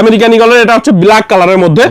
আমেরিকান ইগলের এটা হচ্ছে ব্ল্যাক কালারের মধ্যে।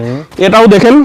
এটাও দেখেন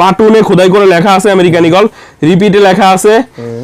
বাটুনে খোদাই করে লেখা আছে আমেরিকান ইগল রিপিটে লেখা আছে।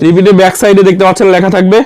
রিপিটে ব্যাক সাইডে দেখতে পাচ্ছেন লেখা থাকবে।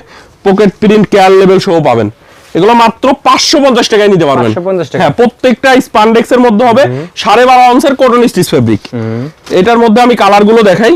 পকেট প্রিন্ট কেয়ার লেভেল সহ পাবেন। এগুলো মাত্র পাঁচশো পঞ্চাশ টাকায় নিতে পারবেন। হ্যাঁ প্রত্যেকটা স্পান্ডেক্স এর মধ্যে হবে সাড়ে বারো আউন্সের কটন স্টিচ ফেব্রিক এটার মধ্যে আমি কালারগুলো দেখাই।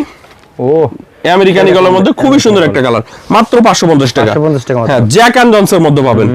ও। আমেরিকান ইগলের মধ্যে খুবই সুন্দর একটা কালার মাত্র পাঁচশো পঞ্চাশ টাকা। 550 টাকা মাত্র। হ্যাঁ জ্যাক অ্যান্ড জনসের মধ্যে পাবেন।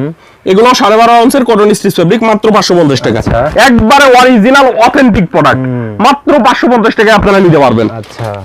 এগুলো সাড়ে বারো আউন্সের কটন স্টিচ ফেব্রিক মাত্র পাঁচশো পঞ্চাশ টাকা। আচ্ছা। একবারে অরিজিনাল অথেন্টিক প্রোডাক্ট মাত্র পাঁচশো পঞ্চাশ টাকায় আপনারা নিতে পারবেন।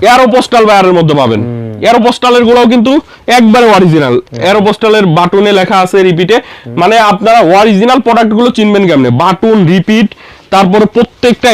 এয়ারো পোস্টাল বায়ারের মধ্যে পাবেন। এয়ারো পোস্টালের গুলোও কিন্তু একবারে অরিজিনাল পোস্টালের বাটনে লেখা আছে রিপিটে মানে আপনারা অরিজিনাল প্রোডাক্টগুলো চিনবেন কেমনে? বাটন রিপিট তারপরে প্রত্যেকটা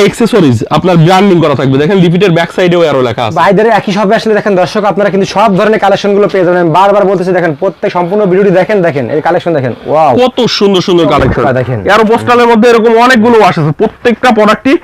আপনার ব্র্যান্ডিং করা থাকবে। দেখেন রিপিটের ব্যাক সাইডেও এরো লেখা আছে। ভাইদের একই শপে আসলে দেখেন দর্শক আপনারা কিন্তু সব ধরনের কালেকশনগুলো পেয়ে যাবেন। বারবার বলতেছি দেখেন প্রত্যেক সম্পূর্ণ ভিডিওটি দেখেন দেখেন এই কালেকশন দেখেন। ওয়াও কত সুন্দর সুন্দর কালেকশন দেখেন। এয়ারো পোস্টালের মধ্যে এরকম অনেকগুলো ওয়াশ আছে। প্রত্যেকটা প্রোডাক্টই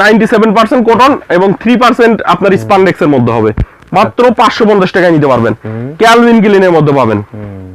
নাইনটি সেভেন পার্সেন্ট কটন এবং থ্রি পার্সেন্ট আপনার স্পান্ডেক্স এর মধ্যে হবে। মাত্র পাঁচশো পঞ্চাশ টাকায় নিতে পারবেন। ক্যালভিন গিলিনের মধ্যে পাবেন।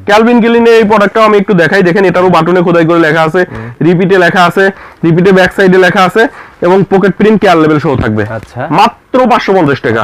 ক্যালভিন গিলিনের এই প্রোডাক্টটাও আমি একটু দেখাই। দেখেন এটারও বাটনে খোদাই করে লেখা আছে। রিপিটে লেখা আছে। রিপিটে ব্যাক সাইডে লেখা আছে। এবং পকেট প্রিন্ট কেয়ার লেভেল সহ থাকবে। আচ্ছা। মাত্র পাঁচশো পঞ্চাশ টাকা।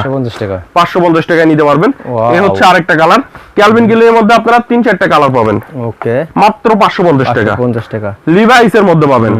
পাঁচশো পঞ্চাশ টাকায় নিতে পারবেন। এ হচ্ছে আরেকটা কালার ক্যালভিন গিলিনের মধ্যে আপনারা তিন চারটা কালার পাবেন। ওকে। মাত্র পাঁচশো পঞ্চাশ টাকা। পঞ্চাশ টাকা। লিভাইস এর মধ্যে পাবেন।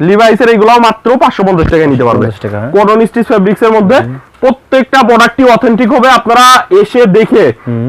লিভাইস এর এগুলো মাত্র পাঁচশো পঞ্চাশ টাকায় নিতে পারবে। 50 টাকা, হ্যাঁ। কটন স্টিচ ফেব্রিক্স এর মধ্যে প্রত্যেকটা প্রোডাক্টই অথেন্টিক হবে আপনারা এসে দেখে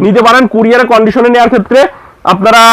নিতে পারেন কুরিয়ার কন্ডিশনে নেওয়ার ক্ষেত্রে। আপনারা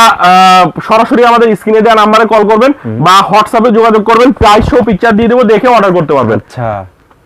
সরাসরি আমাদের স্ক্রিনে দেওয়া নাম্বারে কল করবেন বা হোয়াটসঅ্যাপে যোগাযোগ করবেন প্রাইস সহ পিকচার দিয়ে দেবো দেখে অর্ডার করতে পারবেন। আচ্ছা।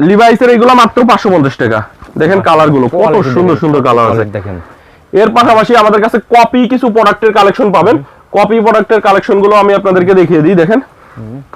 লিভাইস এর এগুলো মাত্র পাঁচশো পঞ্চাশ টাকা। দেখেন কালারগুলো কত সুন্দর সুন্দর কালার আছে। দেখেন। এর পাশাপাশি আমাদের কাছে কপি কিছু প্রোডাক্টের কালেকশন পাবেন। কপি প্রোডাক্টের কালেকশনগুলো আমি আপনাদেরকে দেখিয়ে দিই দেখেন।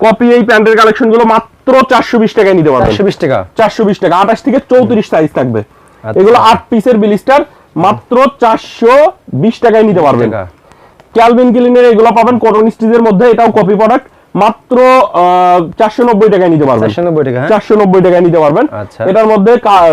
কপি এই প্যান্টের কালেকশনগুলো মাত্র চারশো বিশ টাকায় নিতে পারবেন। চারশো বিশ টাকা? চারশো বিশ টাকা আঠাশ থেকে চৌত্রিশ সাইজ থাকবে। আচ্ছা। এগুলো আট পিসের বিলিস্টার মাত্র চারশো বিশ টাকায় নিতে পারবেন। ক্যালভিন ক্লিনের এগুলো পাবেন কটন স্টিচের মধ্যে এটাও কপি প্রোডাক্ট মাত্র চারশো নব্বই টাকায় নিতে পারবেন। চারশো নব্বই হ্যাঁ? টাকায় নিতে পারবেন। আচ্ছা। এটার মধ্যে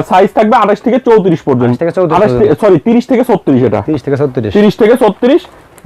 সাইজ থাকবে আঠাশ থেকে চৌত্রিশ পর্যন্ত। 28 থেকে 34 সরি তিরিশ থেকে ছত্রিশ এটা। তিরিশ থেকে ছত্রিশ। তিরিশ থেকে ছত্রিশ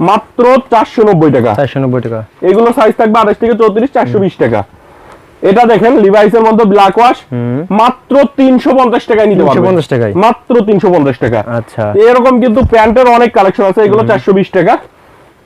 মাত্র চারশো নব্বই টাকা। চারশো নব্বই টাকা। এগুলো সাইজ থাকবে আঠাশ থেকে চৌত্রিশ চারশো বিশ টাকা। এটা দেখেন লিভাইসের মধ্যে ব্ল্যাক ওয়াশ মাত্র তিনশো পঞ্চাশ টাকায় নিতে পারবেন। 350 টাকায়? মাত্র তিনশো পঞ্চাশ টাকা। আচ্ছা। এরকম কিন্তু প্যান্টের অনেক কালেকশন আছে এগুলো চারশো বিশ টাকা।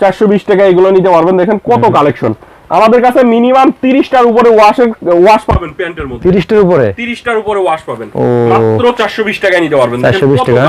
চারশো বিশ টাকা এগুলো নিতে পারবেন দেখেন কত কালেকশন আমাদের কাছে মিনিমাম তিরিশটার উপরে ওয়াশের ওয়াশ পাবেন প্যান্টের মধ্যে। তিরিশটার উপরে? তিরিশটার উপরে ওয়াশ পাবেন। মাত্র চারশো বিশ টাকায় নিতে পারবেন। দেখেন 420 টাকা?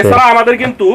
এছাড়া আমাদের কিন্তু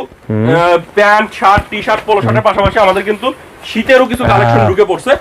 pant shirt T shirt polo শার্টের পাশাপাশি আমাদের কিন্তু শীতেরও কিছু কালেকশন। ঢুকে পড়ছে।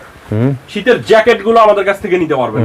শীতের জ্যাকেটগুলো আমাদের কাছ থেকে নিতে পারবেন।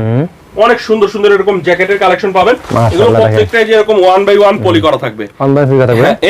অনেক সুন্দর সুন্দর এরকম জ্যাকেটের কালেকশন পাবেন। এগুলো প্রত্যেকটাই যে এরকম ওয়ান বাই ওয়ান পলি করা থাকবে।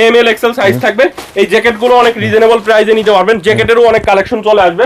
এম এল এক্সেল সাইজ থাকবে? এই জ্যাকেটগুলো অনেক রিজনেবল প্রাইসে নিতে পারবেন। জ্যাকেটেরও অনেক কালেকশন চলে আসবে।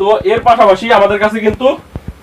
তো এর পাশাপাশি আমাদের কাছে কিন্তু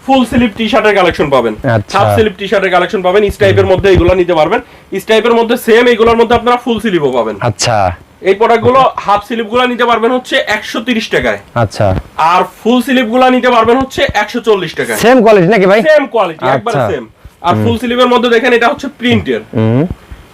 ফুল স্লিভ টি শার্টের কালেকশন পাবেন। হাফ স্লিভ টি শার্টের কালেকশন পাবেন। ইস টাইপের মধ্যে এগুলো নিতে পারবেন। ইস টাইপের মধ্যে সেম এগুলোর মধ্যে আপনারা ফুল স্লিভও পাবেন। আচ্ছা। এই প্রোডাক্টগুলো হাফ স্লিভগুলো নিতে পারবেন হচ্ছে একশো তিরিশ টাকায়। আচ্ছা। আর ফুল স্লিভগুলো নিতে পারবেন হচ্ছে একশো চল্লিশ টাকায়। সেম কোয়ালিটি নাকি ভাই? সেম কোয়ালিটি একবারে। সেম আর ফুল স্লিভের মধ্যে দেখেন এটা হচ্ছে প্রিন্টের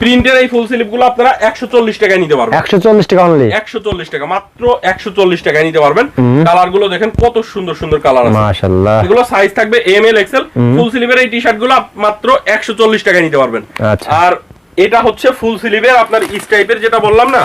প্রিন্টের এই ফুল স্লিভগুলো আপনারা একশো চল্লিশ টাকায় নিতে পারবেন। একশো চল্লিশ টাকা অনলি একশো চল্লিশ টাকা মাত্র একশো চল্লিশ টাকায় নিতে পারবেন। কালারগুলো দেখেন কত সুন্দর সুন্দর কালার আছে। মাশাল্লাহ এগুলো সাইজ থাকবে এম এল এক্সেল ফুল স্লিভের এই টি শার্টগুলো মাত্র একশো চল্লিশ টাকায় নিতে পারবেন। আচ্ছা। আর এটা হচ্ছে ফুল স্লিভের আপনার ইস টাইপের যেটা বললাম না?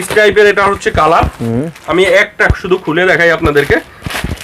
ইস টাইপের এটা হচ্ছে কালার আমি একটা শুধু খুলে দেখাই আপনাদেরকে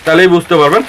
তাহলেই বুঝতে পারবেন।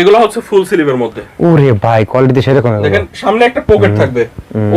এগুলো হচ্ছে ফুল স্লিভের মধ্যে। ওরে ভাই কোয়ালিটি সেরকম দেখেন সামনে একটা পকেট থাকবে।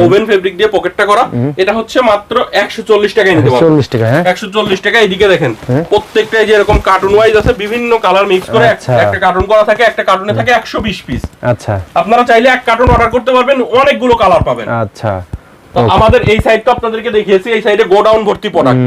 ওভেন ফেব্রিক দিয়ে পকেটটা করা। এটা হচ্ছে মাত্র একশো চল্লিশ টাকায় নিতে পারবেন। চল্লিশ টাকা হ্যাঁ। একশো চল্লিশ টাকা এদিকে দেখেন প্রত্যেকটাই যে এরকম কার্টুন ওয়াইজ আছে বিভিন্ন কালার মিক্স করে আচ্ছা। একটা কার্টুন করা থাকে একটা কার্টুনে থাকে একশো বিশ পিস আচ্ছা। আপনারা চাইলে এক কার্টুন অর্ডার করতে পারবেন অনেকগুলো কালার পাবেন। আচ্ছা। তো আমাদের এই সাইডটা আপনাদেরকে দেখিয়েছি এই সাইডে গোডাউন ভর্তি প্রোডাক্ট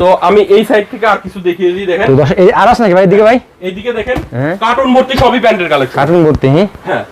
তো আমি এই সাইড থেকে আর কিছু দেখিয়ে দিই দেখেন। তো এই আর নাকি ভাই? এদিকে ভাই? এইদিকে দেখেন হ্যাঁ। কার্টুন ভর্তি সবই প্যান্টের কালেকশন কার্টুন ভর্তি হ্যাঁ। হ্যাঁ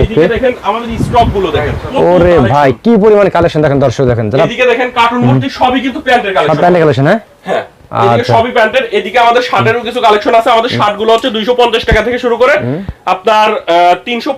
এইদিকে দেখেন আমাদের স্টকগুলো দেখেন। ওরে ভাই কি পরিমাণ কালেকশন দেখেন দর্শক দেখেন এদিকে দেখেন কার্টুন ভর্তি সবই কিন্তু প্যান্টের সব কালেকশন প্যান্টের কালেকশন হ্যাঁ? হ্যাঁ। আচ্ছা। সবই প্যান্টের এদিকে আমাদের শার্টেরও কিছু কালেকশন আছে। আমাদের শার্টগুলো হচ্ছে দুইশো পঞ্চাশ টাকা থেকে শুরু করে। আপনার তিনশো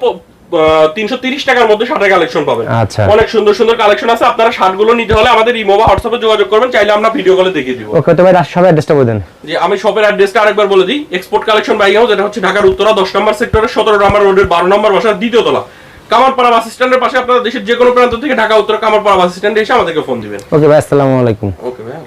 তিনশো তিরিশ টাকার মধ্যে শার্টের কালেকশন পাবেন। আচ্ছা। অনেক সুন্দর সুন্দর কালেকশন আছে। আপনারা শার্টগুলো নিতে হলে আমাদের ইমো বা হোয়াটসঅ্যাপে যোগাযোগ করবেন চাইলে আমরা ভিডিও কলে দেখিয়ে দিব। ওকে তো ভাই রাস- অ্যাড্রেসটা বলে যে আমি শপের অ্যাড্রেসটা আরেকবার বলে দিই। এক্সপোর্ট কালেকশন হাউস এটা হচ্ছে ঢাকার উত্তরা দশ নম্বর সেক্টরের সতেরো নম্বর রোডের বারো নম্বর বাসার দ্বিতীয় তলা। কামারপাড়া বাস স্ট্যান্ডের পাশে আপনারা দেশের যে কোনো প্রান্ত থেকে ঢাকা উত্তর কামারপাড়া বাস স্ট্যান্ডে এসে আমাদেরকে ফোন দিবেন। ওকে ভাই আসসালামু আলাইকুম। ওকে ভাই।